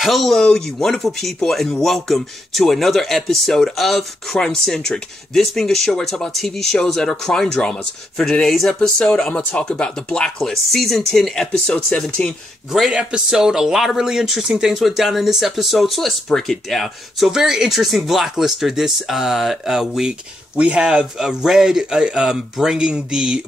Hello, you wonderful people, and welcome to another episode of Crime Centric. This being a show where I talk about TV shows that are crime dramas. For today's episode, I'm going to talk about The Blacklist, Season 10, Episode 17. Great episode. A lot of really interesting things went down in this episode, so let's break it down. So, very interesting Blacklister this uh, uh, week. We have uh, Red uh, um, bringing the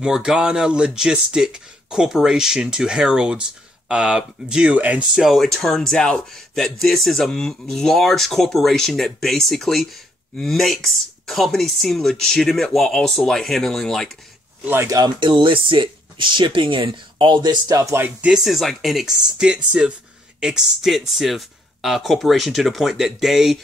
Morgana Logistic Corporation to Harold's uh, view. And so it turns out that this is a large corporation that basically makes companies seem legitimate while also like handling like like um illicit shipping and all this stuff. Like this is like an extensive, extensive uh, corporation to the point that they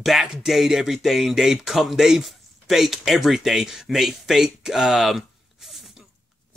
backdate everything. They come, they fake everything, make fake um,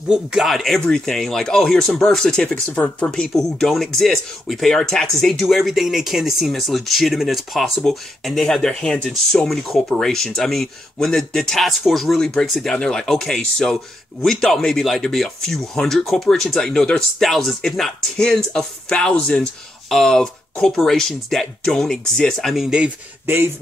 well, God, everything. Like, oh, here's some birth certificates from, from people who don't exist. We pay our taxes. They do everything they can to seem as legitimate as possible. And they have their hands in so many corporations. I mean, when the, the task force really breaks it down, they're like, okay, so we thought maybe like there'd be a few hundred corporations. Like, no, there's thousands, if not tens of thousands of corporations that don't exist. I mean, they've they've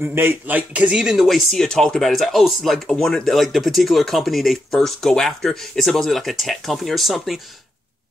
made like because even the way Siya talked about it, it's like oh, it's like one of the, like the particular company they first go after is supposed to be like a tech company or something.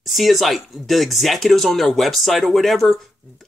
Siya's like the executives on their website or whatever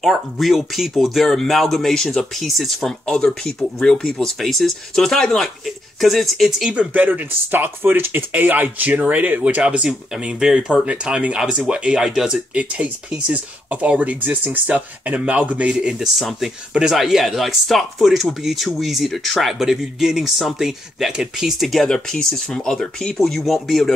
aren't real people. They're amalgamations of pieces from other people, real people's faces. So it's not even like because it's it's even better than stock footage. It's AI generated, which obviously, I mean, very pertinent timing. Obviously, what AI does, it, it takes pieces of already existing stuff and amalgamate it into something. But it's like, yeah, like stock footage would be too easy to track. But if you're getting something that can piece together pieces from other people, you won't be able to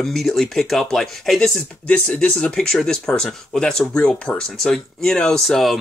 immediately pick up like, hey, this is this this is a picture of this person. Well, that's a real person. So you know, so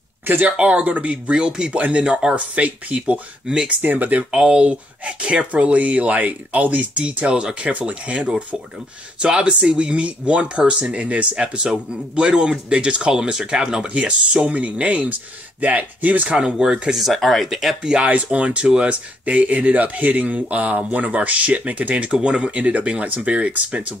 because there are going to be real people and then there are fake people mixed in, but they're all carefully, like, all these details are carefully handled for them. So obviously we meet one person in this episode. Later on, they just call him Mr. Kavanaugh, but he has so many names that he was kind of worried because he's like, all right, the FBI's onto us. They ended up hitting um, one of our shipment containers because one of them ended up being like some very expensive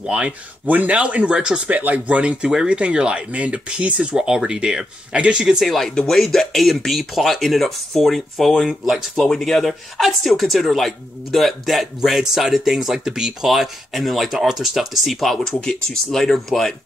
wine. When now in retrospect, like running through everything, you're like, man, the pieces were already there. I guess you could say like the way the A and B plot ended up flowing, flowing like flowing together. I'd still consider like the that red side of things like the B plot, and then like the Arthur stuff, the C plot, which we'll get to later. But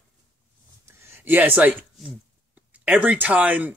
yeah, it's like every time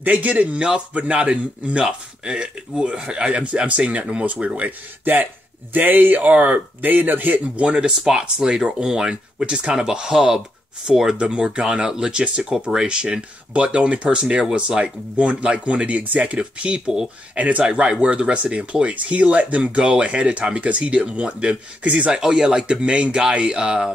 they get enough, but not enough. Uh, I, am I'm saying that in the most weird way. That they are, they end up hitting one of the spots later on, which is kind of a hub for the Morgana Logistic Corporation, but the only person there was like one like one of the executive people, and it's like right, where are the rest of the employees? He let them go ahead of time because he didn't want them because he's like, oh yeah, like the main guy, uh,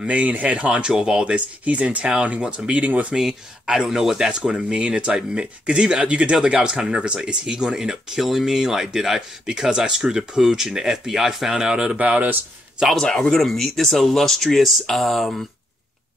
main head honcho of all this, he's in town, he wants a meeting with me. I don't know what that's going to mean. It's like because even you could tell the guy was kind of nervous. Like, is he going to end up killing me? Like, did I because I screwed the pooch and the FBI found out about us? So I was like, are we going to meet this illustrious? um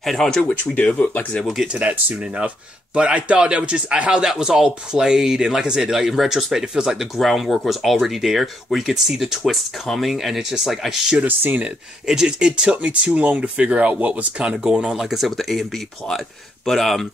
head honcho, which we do, but like I said, we'll get to that soon enough. But I thought that was just how that was all played, and like I said, like in retrospect, it feels like the groundwork was already there, where you could see the twist coming, and it's just like I should have seen it. It just it took me too long to figure out what was kind of going on, like I said with the A and B plot. But um,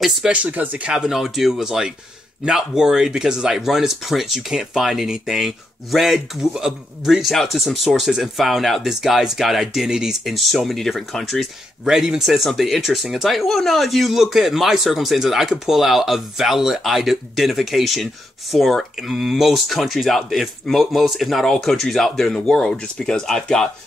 especially because the Kavanaugh dude was like not worried because it's like run as Prince, you can't find anything. Red uh, reached out to some sources and found out this guy's got identities in so many different countries. Red even said something interesting. It's like, well, no, if you look at my circumstances, I could pull out a valid identification for most countries out, if most, if not all countries out there in the world, just because I've got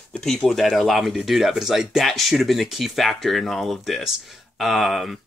the people that allow me to do that. But it's like that should have been the key factor in all of this. Um,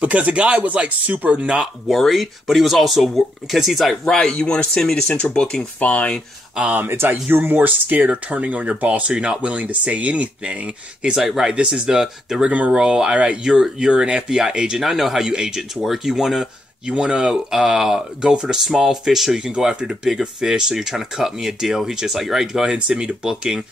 because the guy was like super not worried, but he was also because he's like, right, you want to send me to central booking, fine. Um, it's like you're more scared of turning on your boss, so you're not willing to say anything. He's like, right, this is the the rigmarole. All right, you're you're an FBI agent. I know how you agents work. You want to you want to uh, go for the small fish so you can go after the bigger fish. So you're trying to cut me a deal. He's just like, right, go ahead and send me to booking.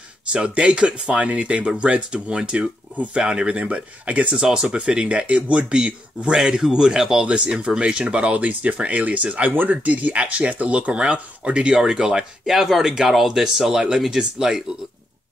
So they couldn't find anything, but Red's the one to who found everything. But I guess it's also befitting that it would be Red who would have all this information about all these different aliases. I wonder, did he actually have to look around, or did he already go like, yeah, I've already got all this, so like, let me just like,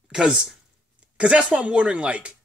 because, because that's what I'm wondering, like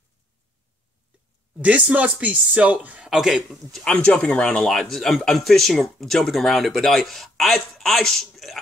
this must be so okay. I'm jumping around a lot. I'm, I'm fishing, jumping around it, but I, I, I,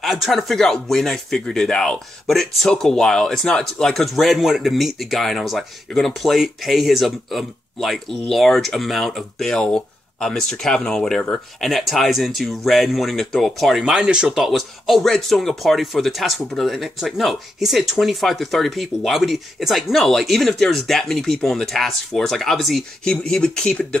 I'm trying to figure out when I figured it out, but it took a while. It's not like because Red wanted to meet the guy, and I was like, "You're gonna play pay his um, um like large amount of bail uh, Mr. Kavanaugh or whatever, and that ties into Red wanting to throw a party. My initial thought was, oh, Red's throwing a party for the task force, and it's like, no, he said 25 to 30 people. Why would he? It's like, no, like even if there's that many people on the task force, like obviously he he would keep it the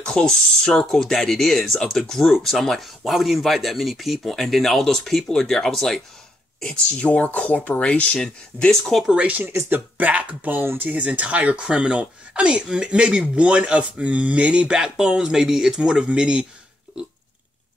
close circle that it is of the group. So I'm like, why would he invite that many people? And then all those people are there. I was like, it's your corporation. This corporation is the backbone to his entire criminal. I mean, m- maybe one of many backbones. Maybe it's one of many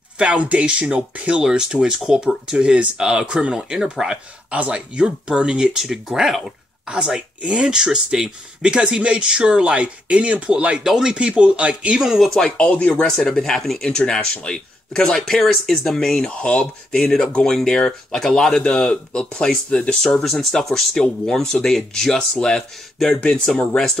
foundational pillars to his corporate, to his uh, criminal enterprise. I was like, you're burning it to the ground. I was like, interesting, because he made sure like any employee, like the only people, like even with like all the arrests that have been happening internationally, because like Paris is the main hub. They ended up going there. Like a lot of the, the place, the, the servers and stuff were still warm, so they had just left. There had been some arrests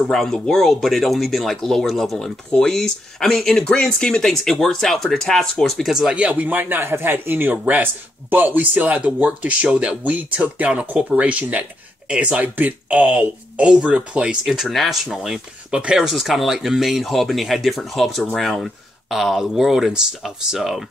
around the world, but it only been like lower level employees. I mean, in the grand scheme of things, it works out for the task force because like, yeah, we might not have had any arrests, but we still had the work to show that we took down a corporation that has like been all over the place internationally. But Paris was kind of like the main hub, and they had different hubs around uh, the world and stuff. So,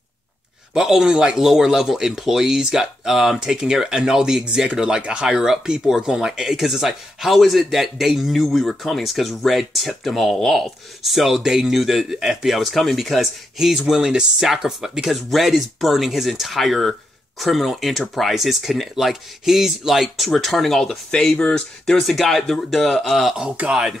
but only like lower level employees got um, taken care of, and all the executive, like higher up people, are going like, because it's like, how is it that they knew we were coming? It's because Red tipped them all off, so they knew the FBI was coming because he's willing to sacrifice because Red is burning his entire criminal enterprise his connect like he's like returning all the favors there was the guy the the uh oh god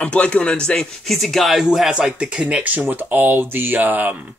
I'm blanking on his name. He's the guy who has like the connection with all the um,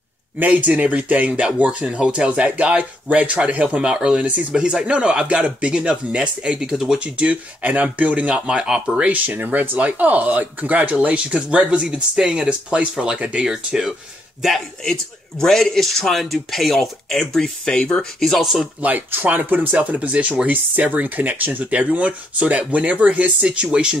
maids and everything that works in hotels. That guy, Red tried to help him out early in the season, but he's like, no, no, I've got a big enough nest egg because of what you do, and I'm building out my operation. And Red's like, oh, like, congratulations, because Red was even staying at his place for like a day or two. That it's Red is trying to pay off every favor. He's also like trying to put himself in a position where he's severing connections with everyone so that whenever his situation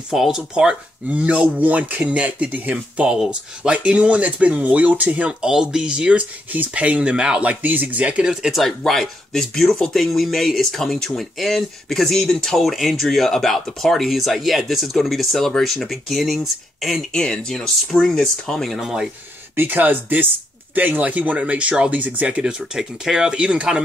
falls apart, no one connected to him follows. Like anyone that's been loyal to him all these years, he's paying them out. Like these executives, it's like, right, this beautiful thing we made is coming to an end because he even told Andrea about the party. He's like, yeah, this is going to be the celebration of beginnings and ends. You know, spring is coming. And I'm like, because this thing. Like he wanted to make sure all these executives were taken care of, even kind of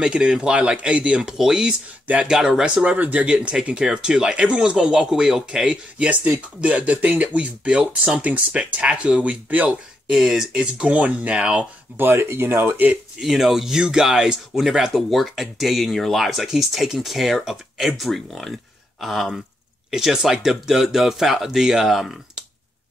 making it imply like, hey, the employees that got arrested, or whatever, they're getting taken care of too. Like everyone's going to walk away okay. Yes, the, the the thing that we've built, something spectacular we've built, is is gone now. But you know it. You know you guys will never have to work a day in your lives. Like he's taking care of everyone. Um, it's just like the the the the um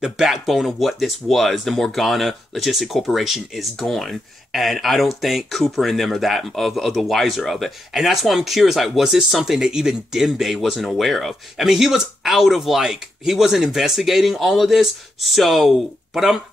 the backbone of what this was, the Morgana Logistic Corporation is gone. And I don't think Cooper and them are that of, of, the wiser of it. And that's why I'm curious, like, was this something that even Dembe wasn't aware of? I mean, he was out of like, he wasn't investigating all of this. So, but I'm,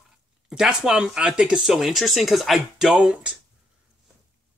that's why I'm, I think it's so interesting because I don't,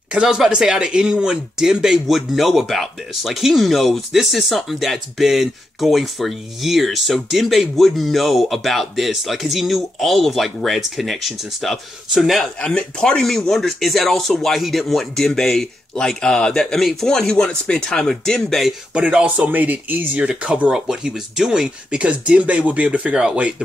because I was about to say, out of anyone, Dembe would know about this. Like, he knows this is something that's been going for years. So Dembe would know about this, like, because he knew all of, like, Red's connections and stuff. So now, I mean, part of me wonders, is that also why he didn't want Dembe like uh that i mean for one he wanted to spend time with dembe but it also made it easier to cover up what he was doing because dembe would be able to figure out wait the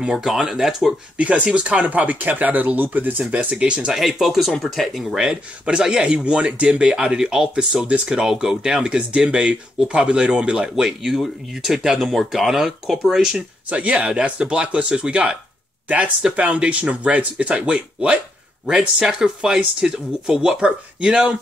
morgana and that's where because he was kind of probably kept out of the loop of this investigation. It's like hey focus on protecting red. But it's like yeah he wanted dembe out of the office so this could all go down because dembe will probably later on be like wait you you took down the morgana corporation? It's like yeah that's the blacklisters we got. That's the foundation of red's it's like wait what? Red sacrificed his for what purpose you know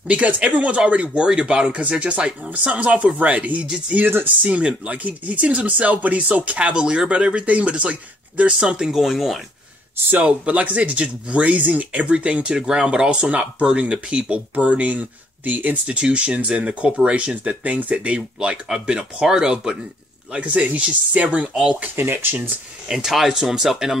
because everyone's already worried about him because they're just like mm, something's off with Red. He just he doesn't seem him like he he seems himself, but he's so cavalier about everything. But it's like there's something going on. So, but like I said, he's just razing everything to the ground, but also not burning the people, burning the institutions and the corporations, the things that they like have been a part of. But like I said, he's just severing all connections and ties to himself, and I'm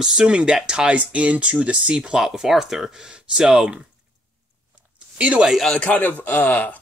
assuming that ties into the C plot with Arthur. So either way, uh, kind of, uh,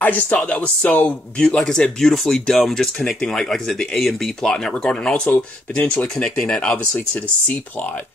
I just thought that was so, be- like I said, beautifully dumb, just connecting, like, like I said, the A and B plot in that regard, and also potentially connecting that, obviously, to the C plot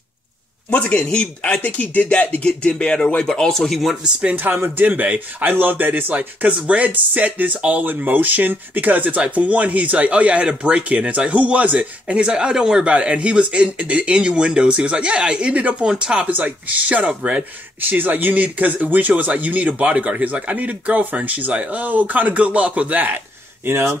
once again, he I think he did that to get Dembe out of the way, but also he wanted to spend time with Dembe. I love that it's like because Red set this all in motion because it's like for one he's like, oh yeah, I had a break in. It's like who was it? And he's like, oh don't worry about it. And he was in, in the innuendos. He was like, yeah, I ended up on top. It's like shut up, Red. She's like, you need because Wisha was like, you need a bodyguard. He's like, I need a girlfriend. She's like, oh, kind of good luck with that, you know.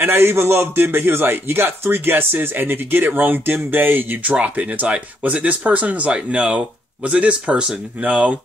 And I even love Dembe. He was like, you got three guesses, and if you get it wrong, Dembe, you drop it. And it's like, was it this person? It's like, no. Was it this person? No.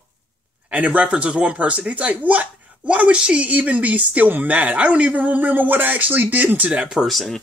And it references one person. He's like, what? Why would she even be still mad? I don't even remember what I actually did to that person.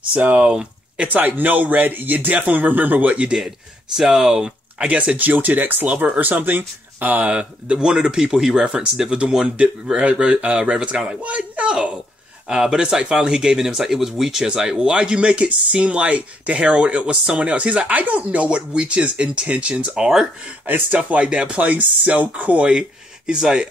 So, it's like, no, Red, you definitely remember what you did. So, I guess a jilted ex-lover or something. Uh, the, one of the people he referenced that was the one, uh, Red was kind of like, what? No. Uh, but it's like finally he gave in. It was like it was Weecha. It's like why'd you make it seem like to Harold it was someone else? He's like I don't know what Weecha's intentions are and stuff like that. Playing so coy. He's like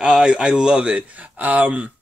I I love it. Um,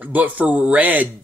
but for Red,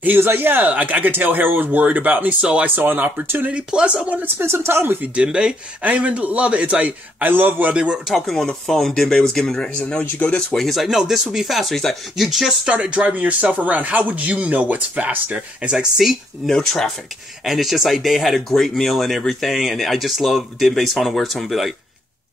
he was like, yeah, I, I, could tell Harold was worried about me, so I saw an opportunity. Plus, I wanted to spend some time with you, Dembe. I even love it. It's like, I love where they were talking on the phone. Dembe was giving, he said, no, you should go this way. He's like, no, this would be faster. He's like, you just started driving yourself around. How would you know what's faster? And it's like, see, no traffic. And it's just like, they had a great meal and everything. And I just love Dembe's final words to him be like,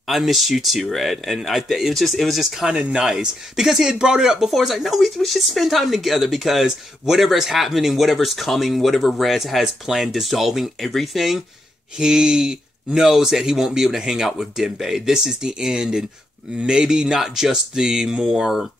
I miss you too, Red. And I, it was just, it was just kind of nice because he had brought it up before. It's like, no, we, we should spend time together because whatever is happening, whatever's coming, whatever Red has planned, dissolving everything, he knows that he won't be able to hang out with Dembe. This is the end, and maybe not just the more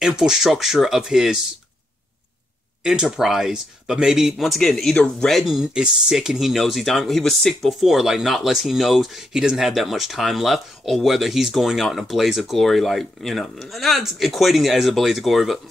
infrastructure of his enterprise, but maybe once again, either Red is sick and he knows he's dying. He was sick before, like not unless he knows he doesn't have that much time left, or whether he's going out in a blaze of glory, like you know, not equating it as a blaze of glory, but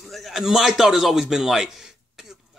my thought has always been like.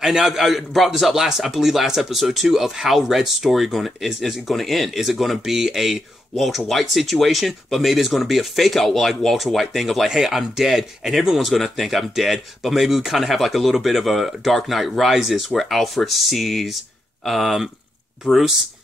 And I, I brought this up last, I believe, last episode too, of how Red's story going is is it going to end? Is it going to be a Walter White situation, but maybe it's going to be a fake out like Walter White thing of like, hey, I'm dead, and everyone's going to think I'm dead. But maybe we kind of have like a little bit of a Dark Knight Rises where Alfred sees um, Bruce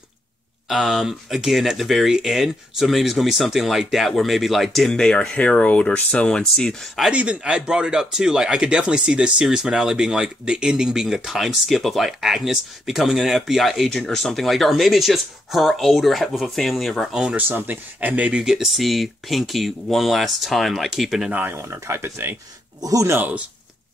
um, again at the very end. So maybe it's going to be something like that where maybe like Dembe or Harold or someone sees. I'd even, I brought it up too. Like I could definitely see this series finale being like the ending being a time skip of like Agnes becoming an FBI agent or something like that. Or maybe it's just her older with a family of her own or something. And maybe you get to see Pinky one last time, like keeping an eye on her type of thing. Who knows?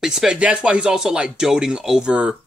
That's why he's also like doting over,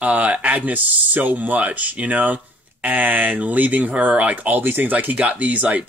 uh, Agnes so much, you know? And leaving her like all these things. Like he got these like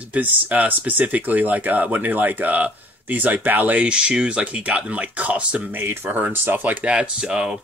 uh, specifically like uh, when they like uh, these like ballet shoes. Like he got them like custom made for her and stuff like that. So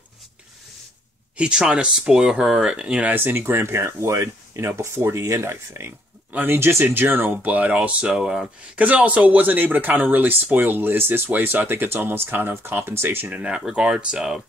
he's trying to spoil her, you know, as any grandparent would, you know, before the end. I think. I mean, just in general, but also because uh, it also wasn't able to kind of really spoil Liz this way. So I think it's almost kind of compensation in that regard. So.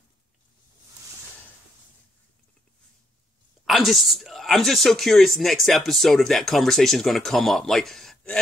I'm just I'm just so curious. Next episode of that conversation is going to come up. Like,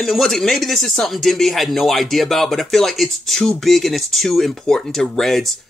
mean, once again, maybe this is something Dembe had no idea about, but I feel like it's too big and it's too important to Red's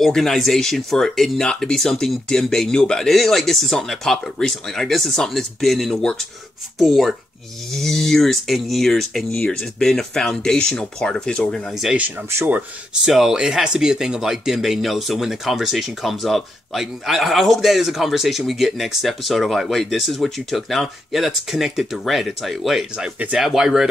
organization for it not to be something Dembe knew about. It ain't like this is something that popped up recently. Like this is something that's been in the works for years and years and years. It's been a foundational part of his organization, I'm sure. So it has to be a thing of like Dembe knows. So when the conversation comes up, like I, I hope that is a conversation we get next episode of like, wait, this is what you took down. Yeah, that's connected to Red. It's like, wait, it's like, is that why Red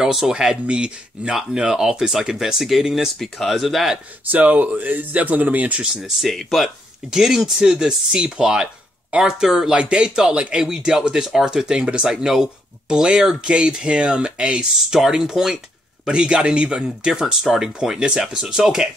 also had me not in the office like investigating this because of that? So it's definitely going to be interesting to see. But getting to the C plot, Arthur, like they thought, like, hey, we dealt with this Arthur thing, but it's like, no, Blair gave him a starting point, but he got an even different starting point in this episode. So, okay.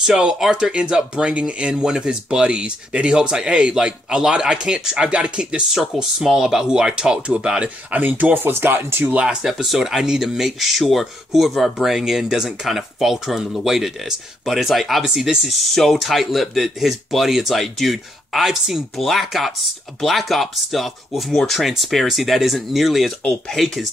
So Arthur ends up bringing in one of his buddies that he hopes like, hey, like a lot, I can't, I've got to keep this circle small about who I talk to about it. I mean, Dorf was gotten to last episode. I need to make sure whoever I bring in doesn't kind of falter on the way to this. But it's like, obviously this is so tight lipped that his buddy, it's like, dude, I've seen Black Ops, Black Ops stuff with more transparency that isn't nearly as opaque as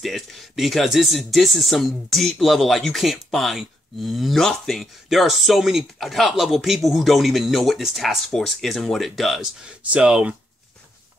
this because this is, this is some deep level, like you can't find nothing. There are so many top level people who don't even know what this task force is and what it does. So,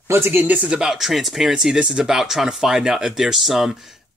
once again, this is about transparency. This is about trying to find out if there's some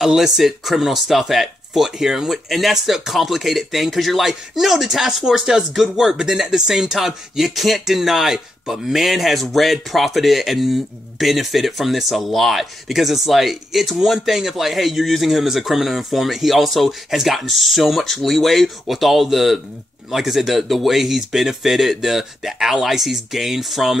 illicit criminal stuff at foot here. And, and that's the complicated thing because you're like, no, the task force does good work. But then at the same time, you can't deny, but man has Red profited and benefited from this a lot because it's like, it's one thing if like, hey, you're using him as a criminal informant. He also has gotten so much leeway with all the like I said, the, the way he's benefited, the, the allies he's gained from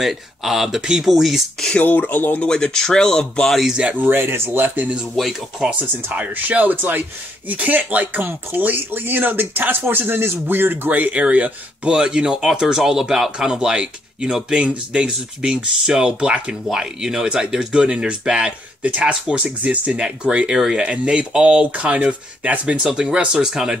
it, uh, the people he's killed along the way, the trail of bodies that Red has left in his wake across this entire show. It's like, you can't like completely, you know, the task force is in this weird gray area, but, you know, Arthur's all about kind of like, you know, things, things being so black and white. You know, it's like there's good and there's bad. The task force exists in that gray area and they've all kind of, that's been something Ressler's kind of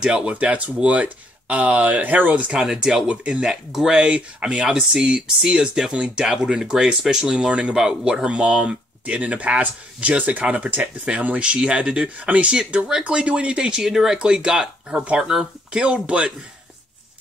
dealt with. That's what, uh, Harold is kind of dealt with in that gray. I mean, obviously, Siya's definitely dabbled in the gray, especially learning about what her mom did in the past just to kind of protect the family she had to do. I mean, she didn't directly do anything. She indirectly got her partner killed, but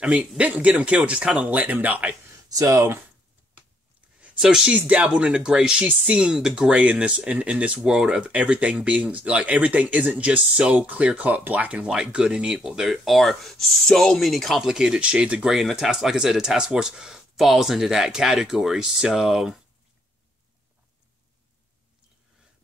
I mean, didn't get him killed, just kind of let him die. So so she's dabbled in the gray. She's seen the gray in this in, in this world of everything being like everything isn't just so clear cut black and white, good and evil. There are so many complicated shades of gray, and the task, like I said, the task force falls into that category. So.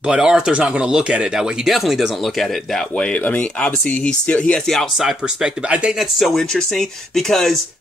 But Arthur's not going to look at it that way. He definitely doesn't look at it that way. I mean, obviously, he still he has the outside perspective. I think that's so interesting because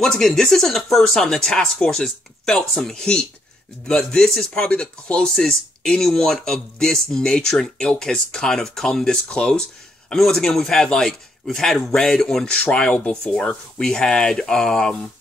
once again, this isn't the first time the task force has felt some heat, but this is probably the closest anyone of this nature and ilk has kind of come this close. I mean, once again, we've had like we've had Red on trial before. We had um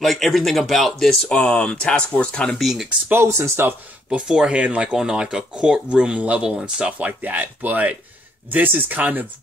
like everything about this um task force kind of being exposed and stuff beforehand, like on like a courtroom level and stuff like that. But this is kind of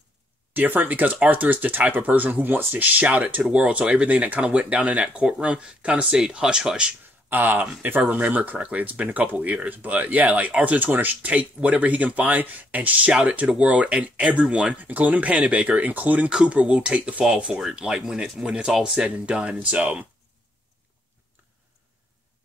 different because Arthur is the type of person who wants to shout it to the world. So everything that kind of went down in that courtroom kind of stayed hush hush. Um, if I remember correctly, it's been a couple years, but yeah, like Arthur's going to take whatever he can find and shout it to the world, and everyone, including Panabaker, including Cooper, will take the fall for it. Like when it's when it's all said and done. And so,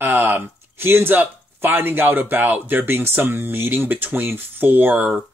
um, he ends up finding out about there being some meeting between four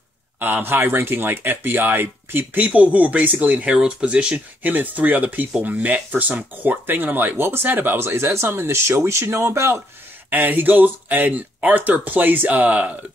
um, high ranking like FBI pe- people who were basically in Harold's position. Him and three other people met for some court thing. And I'm like, what was that about? I was like, is that something in the show we should know about? And he goes and Arthur plays, uh,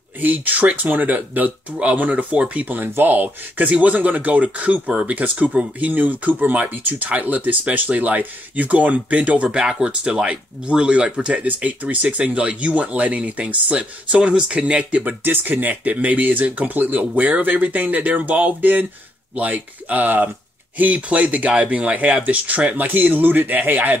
he tricks one of the, the uh, one of the four people involved because he wasn't going to go to Cooper because Cooper he knew Cooper might be too tight-lipped, especially like you've gone bent over backwards to like really like protect this eight three six thing. Like you wouldn't let anything slip. Someone who's connected but disconnected maybe isn't completely aware of everything that they're involved in. Like um, he played the guy being like, Hey, I have this trend, like he alluded that, Hey, I have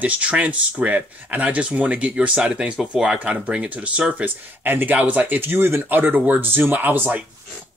this transcript and I just want to get your side of things before I kind of bring it to the surface. And the guy was like, if you even utter the word Zuma, I was like,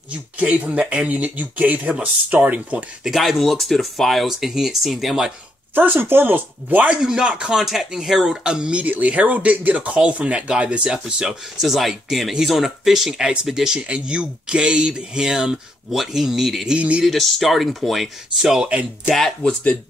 you gave him the ammunition, you gave him a starting point. The guy even looks through the files and he ain't seen them. Like, First and foremost, why are you not contacting Harold immediately? Harold didn't get a call from that guy this episode. So it's like, damn it, he's on a fishing expedition and you gave him what he needed. He needed a starting point. So, and that was the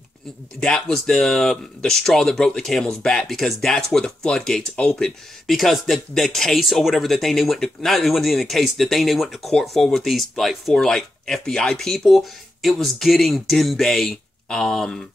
that was the the straw that broke the camel's back because that's where the floodgates opened. Because the the case or whatever the thing they went to not it wasn't even the case, the thing they went to court for with these like four like FBI people, it was getting Dembe um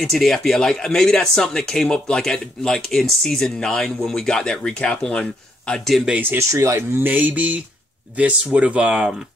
into the FBI. Like maybe that's something that came up like at like in season nine when we got that recap on uh, Dembe's history. Like maybe this would have um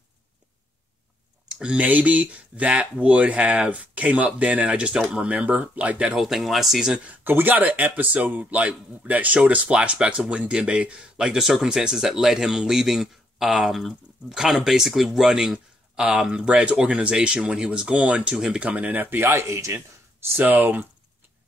maybe that would have came up then and I just don't remember like that whole thing last season because we got an episode like that showed us flashbacks of when Dembe like the circumstances that led him leaving um kind of basically running um, Red's organization when he was gone to him becoming an FBI agent. So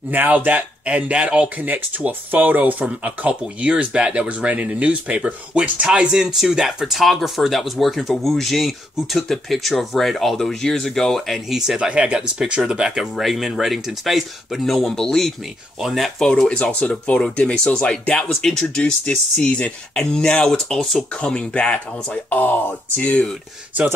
now that and that all connects to a photo from a couple years back that was ran in the newspaper, which ties into that photographer that was working for Wu Jing who took the picture of Red all those years ago, and he said like, "Hey, I got this picture of the back of Raymond Reddington's face, but no one believed me." On that photo is also the photo of Dembe, so it's like that was introduced this season, and now it's also coming back. I was like, "Oh, dude!" So it's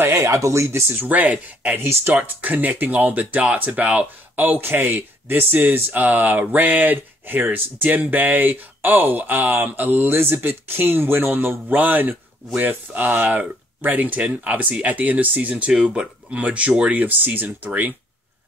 like, "Hey, I believe this is Red," and he starts connecting all the dots about okay, this is uh, Red. Here's Dembe. Oh, um, Elizabeth Keen went on the run with uh, Reddington, obviously at the end of season two, but majority of season three.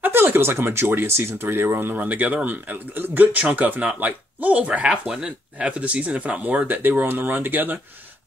I feel like it was like a majority of season three they were on the run together. A good chunk of, not like a little over half, wasn't it? Half of the season, if not more, that they were on the run together.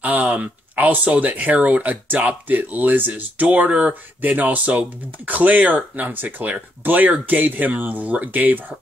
Um, also that Harold adopted Liz's daughter. Then also Claire, not to say Claire, Blair gave him, gave her,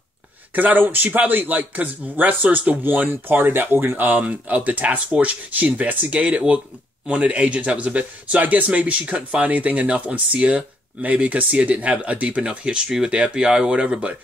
cause I don't, she probably like, cause Ressler's the one part of that organ, um, of the task force she investigated. Well, one of the agents that was a bit, so I guess maybe she couldn't find anything enough on Siya, maybe because Siya didn't have a deep enough history with the FBI or whatever, but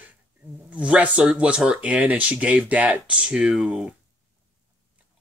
Ressler was her in and she gave that to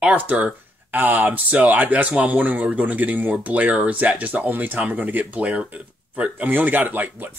Arthur um, so I, that's why I'm wondering are we going to get any more Blair, or is that just the only time we're going to get Blair? For I mean, we only got it like what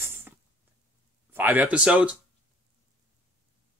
five episodes.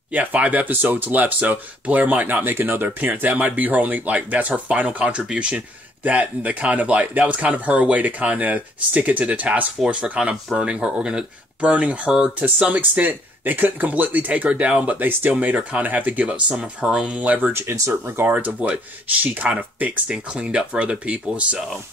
Yeah, five episodes left, so Blair might not make another appearance. That might be her only like that's her final contribution. That the kind of like that was kind of her way to kind of stick it to the task force for kind of burning her organ, burning her to some extent they couldn't completely take her down, but they still made her kind of have to give up some of her own leverage in certain regards of what she kind of fixed and cleaned up for other people. So.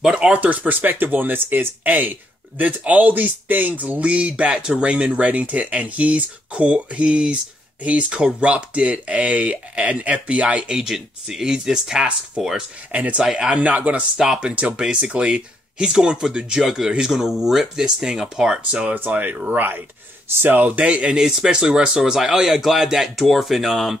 But Arthur's perspective on this is A, that all these things lead back to Raymond Reddington and he's co- he's he's corrupted a an FBI agency. He's this task force and it's like I'm not going to stop until basically he's going for the jugular. He's going to rip this thing apart. So it's like, right. So they, and especially Ressler was like, oh yeah, glad that Dwarf and, um,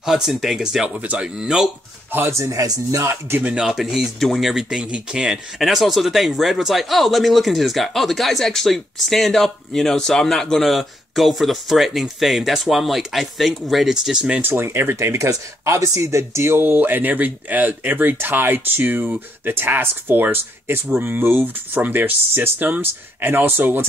Hudson thing is dealt with. It's like, nope. Hudson has not given up and he's doing everything he can. And that's also the thing. Red was like, oh, let me look into this guy. Oh, the guy's actually stand up, you know, so I'm not gonna go for the threatening thing. That's why I'm like, I think Red is dismantling everything because obviously the deal and every uh, every tie to the task force is removed from their systems, and also once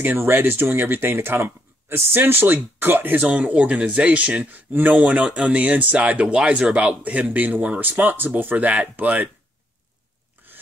again, Red is doing everything to kind of essentially gut his own organization. No one on, on the inside the wiser about him being the one responsible for that, but.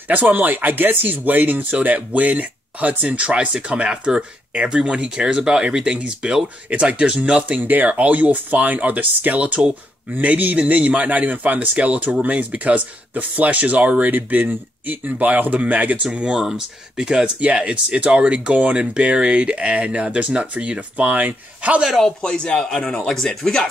That's why I'm like, I guess he's waiting so that when Hudson tries to come after everyone he cares about, everything he's built, it's like there's nothing there. All you will find are the skeletal, maybe even then you might not even find the skeletal remains because the flesh has already been eaten by all the maggots and worms because yeah it's it's already gone and buried and uh, there's nothing for you to find how that all plays out i don't know like i said we got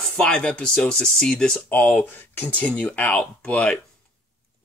five episodes to see this all continue out but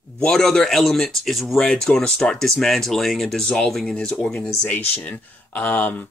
what other elements is Red going to start dismantling and dissolving in his organization? Um,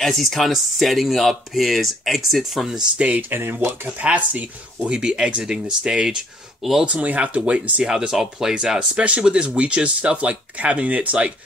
as he's kind of setting up his exit from the stage, and in what capacity will he be exiting the stage? We'll ultimately have to wait and see how this all plays out, especially with this Weeches stuff, like having it's like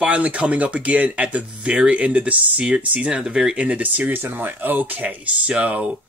finally coming up again at the very end of the se- season, at the very end of the series, and I'm like, okay, so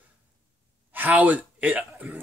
how it, it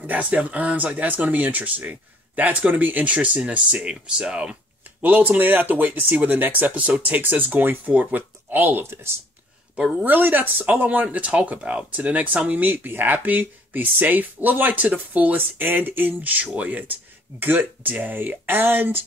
that's definitely I was like that's going to be interesting. That's going to be interesting to see. So we'll ultimately have to wait to see where the next episode takes us going forward with all of this. But really, that's all I wanted to talk about. To the next time we meet, be happy, be safe, live life to the fullest, and enjoy it. Good day and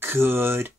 good